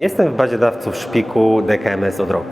Jestem w bazie dawców szpiku DKMS od roku.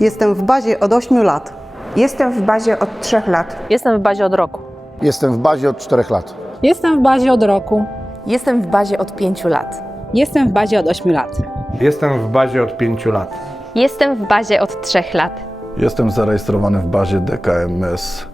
Jestem w bazie od 8 lat. Jestem w bazie od 3 lat. Jestem w bazie od roku. Jestem w bazie od 4 lat. Jestem w bazie od roku. Jestem w bazie od 5 lat. Jestem w bazie od 8 lat. Jestem w bazie od 5 lat. Jestem w bazie od 3 lat. Jestem zarejestrowany w bazie DKMS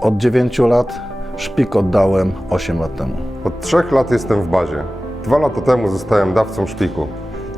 od 9 lat. Szpik oddałem 8 lat temu. Od trzech lat jestem w bazie. Dwa lata temu zostałem dawcą szpiku.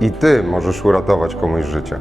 I ty możesz uratować komuś życie.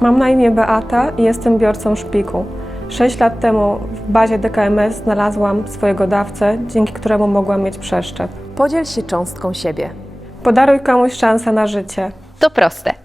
Mam na imię Beata i jestem biorcą szpiku. Sześć lat temu w bazie DKMS znalazłam swojego dawcę, dzięki któremu mogłam mieć przeszczep. Podziel się cząstką siebie. Podaruj komuś szansę na życie. To proste.